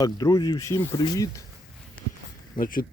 Так, друзі, всім привіт. Значить,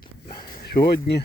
сьогодні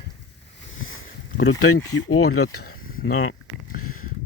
коротенький огляд на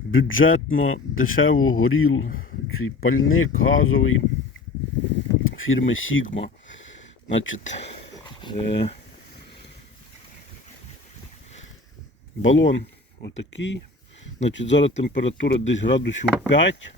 бюджетно дешеву горілу, цей пальник газовий фірми Sigma. Значить, е, балон отакий. Значить, зараз температура десь градусів 5.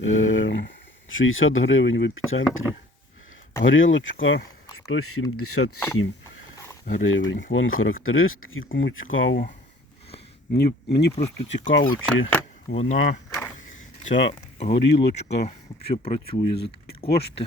Е, 60 гривень в епіцентрі. Горілочка 177 гривень. Вон характеристики, кому цікаво. Мені, мені просто цікаво, чи вона, ця горілочка взагалі працює за такі кошти.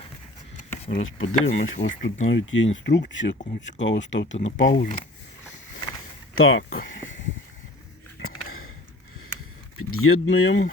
Зараз подивимось, ось тут навіть є інструкція, кому цікаво, ставте на паузу. Так. Під'єднуємо.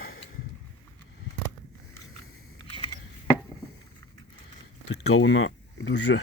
Така вона дуже.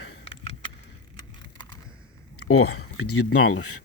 О, під'єдналось.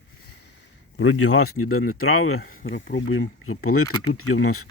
Вроді газ ніде не трави. Зараз пробуємо запалити. Тут є в нас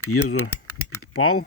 п'єзо підпал.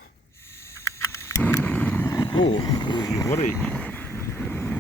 О, друзі, горить.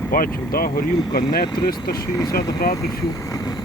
Бачимо, да, горілка не 360 градусів,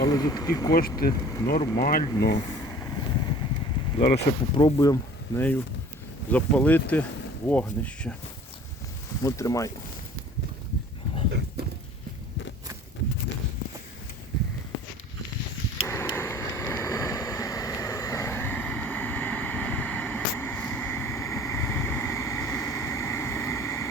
але за такі кошти нормально. Зараз ще попробуємо нею запалити вогнище. Ну, тримай.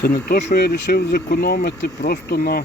Це не то, що я вирішив зекономити просто на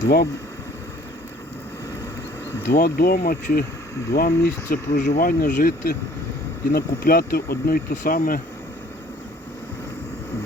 два два дома чи два місця проживання жити і накупляти одно й те саме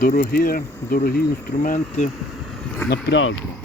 дорогі, дорогі інструменти напряжно.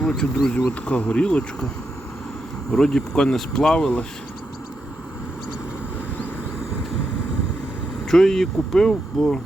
Коротше, друзі, от така горілочка. Вроді поки не сплавилась. Чого я її купив, бо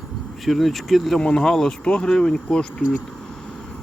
сірнички для мангала 100 гривень коштують.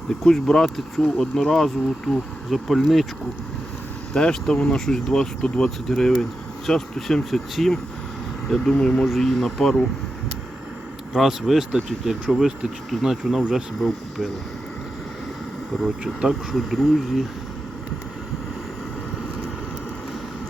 Якусь брати цю одноразову ту запальничку. Теж там вона щось 120 гривень. Ця 177. Я думаю, може її на пару раз вистачить. Якщо вистачить, то значить вона вже себе окупила. Коротше, так що, друзі,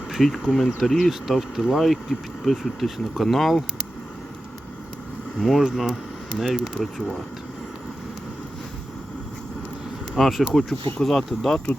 пишіть коментарі, ставте лайки, підписуйтесь на канал. Можна нею працювати. А, ще хочу показати, да, тут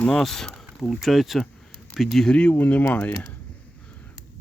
у нас, виходить, підігріву немає.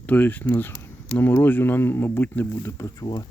Тобто на, морозі вона, мабуть, не буде працювати.